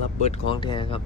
รับเบิดของแท้ครับ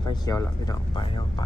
ไฟเขียวละพี่น้องไปเอาไป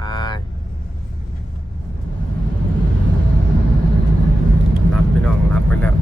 รับพี่น้องรับไปแล้ว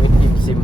มิดอิมซิม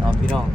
เอาพี่น้อง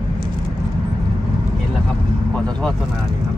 เห็นแล้วครับปตทสนานี่ครับ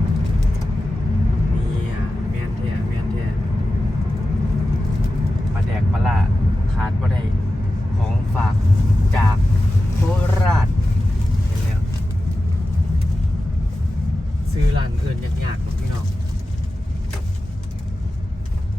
นี่อะแมนเทียแมนเทีย ปลาแดกปลาล่าขาดบ่ได้ของฝากจากโคราช เห็นแล้ว ซื้อร้านเอื่นยากๆของพี่น้อง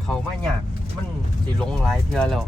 เขาไม่ยาก มันสิหลงหลายเทื่อแล้ว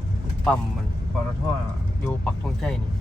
ปั๊มมันปตทอยู่ปักธงชัยนี่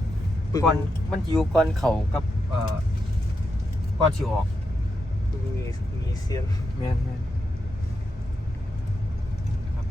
ปึ้งก่อนมันจะอยู่ก่อนเขากับเอ่อก่อนสิออกมีมีเซียนแม่นแม่นครับ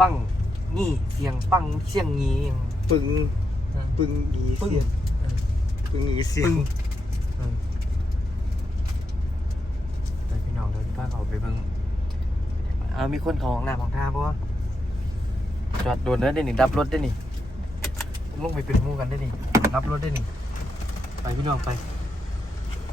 ปังนี่เสียงปังเสียงงี้ยังปึ้งปึ้งมีปึ้งเซียนเออปึ้งมีเซียปึ้นงเออไปพี่น้องเราจะพาเขาไปเบิ่งอ่ามีคนเขาห้องน้ำของท่าปะวะ จอดโดนเด้อได้นี่ดับรถได้นี่ลงไปเป็นหมู่กันได้นี่รับรถได้นี่ไปพี่น้องไป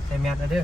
ใส่แมสนะเด้อ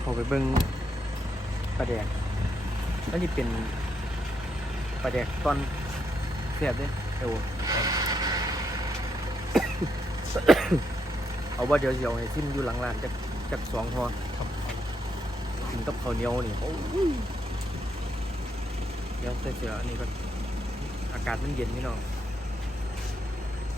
เขาไปเบิ่ง ปลาแดกแล้วนี่เป็นปลาแดกตอนเสียบเด้เอวเอาว่าเดี๋ยวเดี๋ยวให้ทิมอยู่หลังร้านจากจากสองทอครับถึงกับข้าวเหนียวนี่โอ้ยเดี๋ยวใส่เสื้ออันนี้ก็อากาศมันเย็นพี่น้อง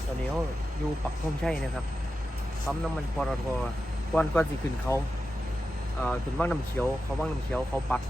ตอนนี้เขาอยู่ปักธงชัยนะครับปั๊มน้ำมันปตทก่อนก่อนสิขึ้นเขา เอ่อถึงว่างน้ำเขียวเขาว่างน้ำเขียวเขาปัก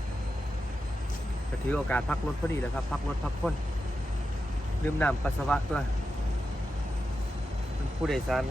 ก็ถือโอกาสพักรถพอดีแล้วครับ พักรถพักคนลืมน้ำปัสสาวะตัวมันผู้โดยสาร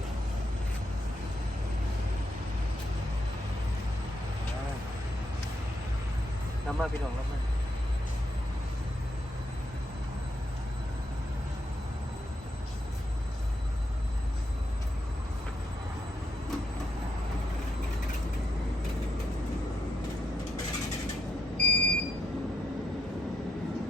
น้ำมาพี่น้องน้ำมา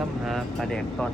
น้ำหาปลาแดกตอน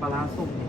ปลาร้าส้มนี่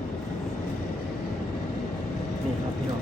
นี่ครับพี่น้อง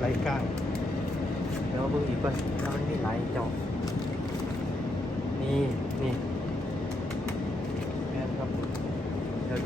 ไรกลางแล้วเบิ่งอีกก่อนถ้ามันมีหลายจ้านี่นี่แม่นครับเดี๋ยว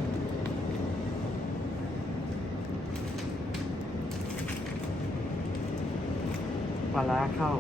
ปลาร้าข้าว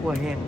คั่วแห้ง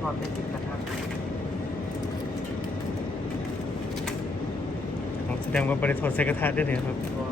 ทอดไม่ติดกระทะแสดงว่าบริโภคใส่กระทะได้เลยครับตัว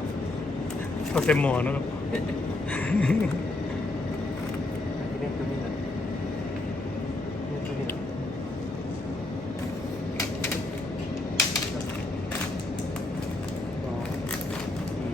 ทอดใส่หม้อนะครับที่เล่นตัวนี้แหละเล่นตัวนี้แหละสองสี่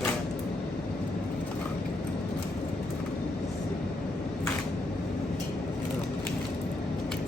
แปด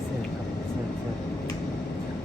เสิร์ฟครับเสิร์ฟเสิร์ฟ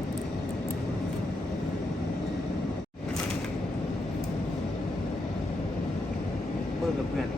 เบิร์กับเพื่อน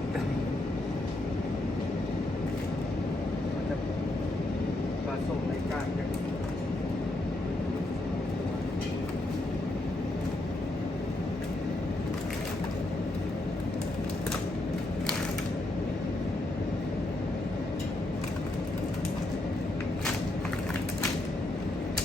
มันจะปลาส่งรายการกัน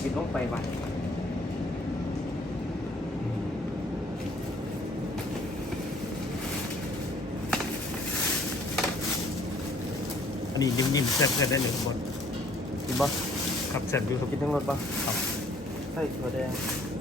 กินลงไปวัน นี้นิ่มๆแซ่บๆได้เลยทุกคนกินบ่ครับแซ่บอยู่ครับกินทั้งรสบ่ครับไส้ถั่วแดง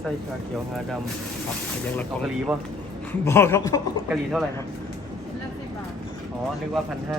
ไส้ชาเขียวงาดำครับยังละเอากะหรี่ป่ะบอกครับกะหรี่เท่าไหร่ครับเลือกสิบบาทอ๋อนึกว่าพันห้า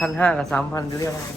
พันห้ากับสามพันจะเรียกว่าไง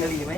กะหรี่ไหม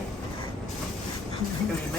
กะหรี่ไหม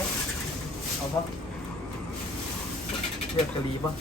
เอาปะเรียกกะหรี่ปะ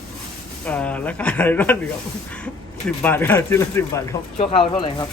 เอ่อราคาไทยร้อนครับสิบบาทครับชิ้นละสิบบาทครับชั่วคราวเท่าไหร่ครับ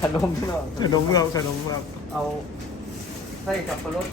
ขนมพี่น้องขนมครับขนมครับเอาไส้กับปลารส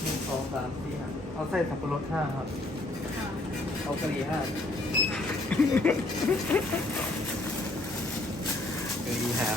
หนึ่งสองสามสี่ห้าเอาไส้สับปะรดห้าครับ เอากะหรี่ห้ากะหรี่ห้า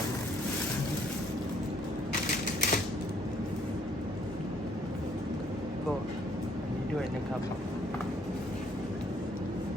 ก็อันนี้ด้วยนะ ครับ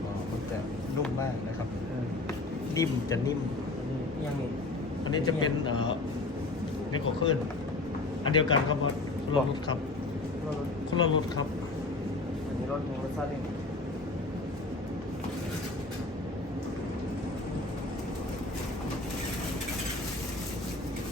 อ๋อมันจะนุ่มมากนะครับ เออนิ่มจะนิ่มอันนี้ยังนี่อันนี้จะเป็นเอ่อนี่ขอขึ้น อันเดียวกันครับว่าคนละรสครับรสคนละรสครับ อันนี้รสของรสชาติเอง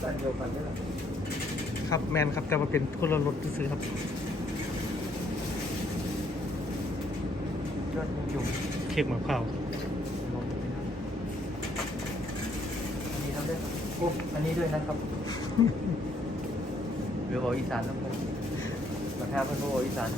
ใส่เดียวกันได้หรอครับแมนครับแต่ว่าเป็นคนละรสซื้อๆครับ ยอดนิย มเค้กมะพร้าวอันนี้ทำได้ครับโอ้อันนี้ด้วยนะครับหรือบอกอีสานน้ำเงินมาแทบเป็นบอกอีสาน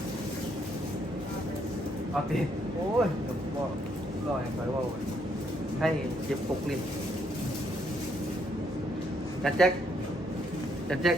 เอาติโอ้ยเดี๋ยวบอกรอให้ไปว่าให้เจ็บปกลิ้นจัดแจ็คจัดแจ็ค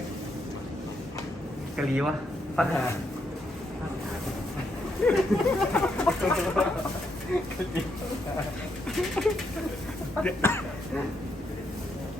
กะหรี่วะปัญหา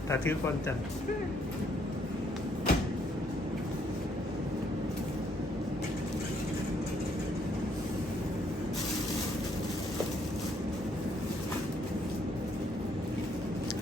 ตาถือควันจันทร์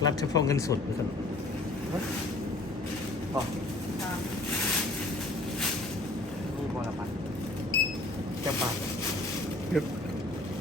รับเฉพาะเงินสดนะครับบอกค่ะนี่บอลปันจะบาท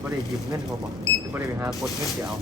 บ่ได้ยืมเงินเขาบอกบ่ได้ไปหากดเงินเสียเอา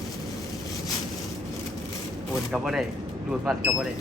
โอนกับบ่ได้ดูดบัตรกับบ่ได้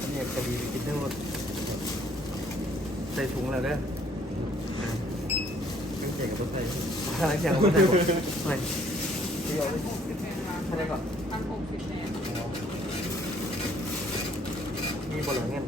อันนี้จะดีไปกินทั้งหมดใส่ถุงแล้วเด้อไม่เจ๋งกับรถใส่อะไรเจ๋งกับรถใส่ผมไม่เดี๋ยว พันหกสิบแปดบาท เท่าไหร่ก่อน พันหกสิบแปด มี บอลเงิน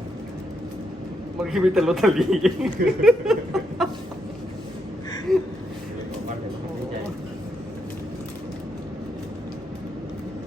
มันคือมีแต่ลอตเตอรี่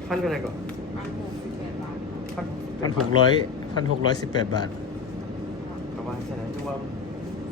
พันเท่าไหร่ก่อนพันหกสิบแปดบาทค่ะพันพันหกร้อยพันหกร้อยสิบแปดบาทประมาณใช่ไหมทุกว่า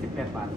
สิบแปดบาท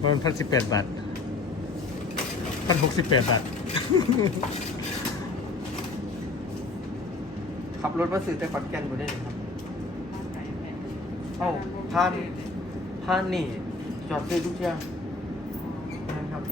ประมาณพันสิบแปดบาทพันหกสิบแปดบาท ขับรถมาซื้อแต่ขอนแก่นบ่ได้เลยครับพันไก่แปดเอ้าพันพันนี่ จอดซื้อทุกอย่างนะครับ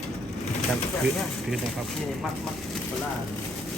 ครับถือถือนะครับ นี่มัดมัดปลา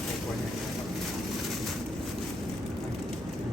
ใส่ตัวใหญ่นะครับ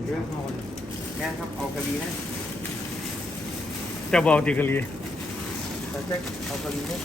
เรื่องเอาเลยแม่นครับเอากะหรี่นะเจ้าบอลติกะลีแต่แจ็คเอากะหรี่นะ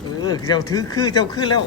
เออเจ้าถือคือเจ้าคือแล้ว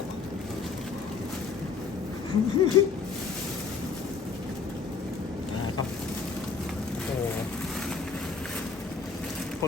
อ่าครับโอ้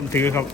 คนถือครับ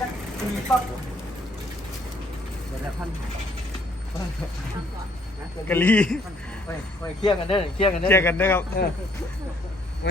ยักษ์มีปั๊บเดี๋ยวจะพันกะลีไปไปเคลียร์กันเด้อเคลียร์กันเด้อเชียร์กันนะครับเออ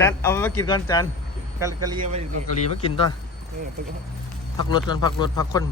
จานเอามากินก่อนจานกะกะลีเอามาอยู่เอานี่กะหรี่มากินด้วยเออพักรถกันพักรถพักคน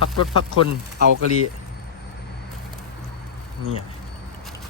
พักรถพักคนเอากะหรี่เนี่ย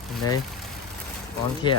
เห็นไหมร้อนเที่ย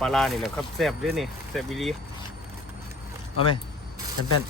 ปลาลานี่แหละครับแซ่บด้วยนี่แซ่บบิลี เอาไหมแผ่นแผ่น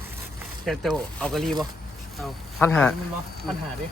แค่เจ้าเอากะลีบ่เอาพันหามันบ่ปัญหาดิ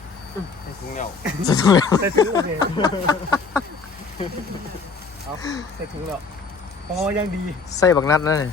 ใส่ถุงแล้วจะถูกแล้วใส่ถุงแล้วเนี่ยเอาใส่ถุงแล้วอ๋อยังดีใส่บักนัดนั่นเลย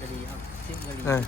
กะลีครับชิมกะลีเออ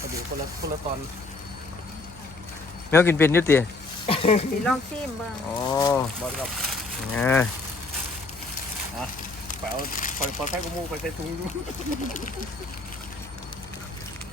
กระดูกคนละคนละตอนแมวกินเป็นอยุติสิลองซิมเบิ่งอ๋อบอลครับเนี่ย ไปเอาปล่อยปล่อยไฟกระมูไปใส่ถุงดู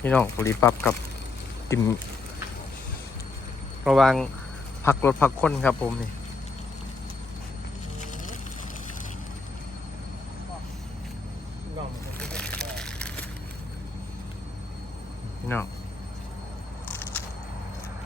พี่น้องปุริปับกับกิน ระวังพักรถพักคนครับผมนี่พี่น้อง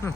อืม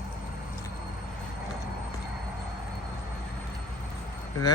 เป็นไง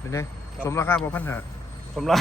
เป็นไงสมราคาพอพันหาสำหรับ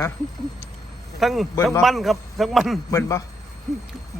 ฮะ ทั้งเบิร์นทั้งปะ มันครับ ทั้งมันเบิ้ลปะ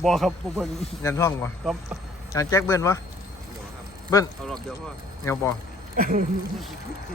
บอครับบ่เบิ้ลยันท่องปะครับงานแจ็คเบิ้ลปะเบิ้ลเอารอบเดียวพ่อเงาบอ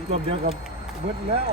รอบเดียวครับเบิ้ลแล้ว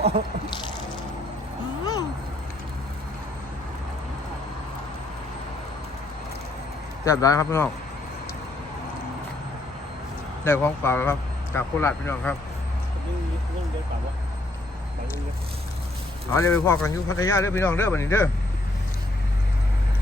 แซ่บร้ายครับพี่น้องได้ของฝากแล้วครับจากโคราชพี่น้องครับยังยัง เอาเดี๋ยวไปพอกันอยู่พัทยาเด้อพี่น้องเด้อบันนี้เด้อ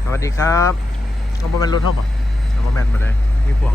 สวัสดีครับเอาบอแมนรถเท่าป่ะเอาบอแมนมาได้มีพวก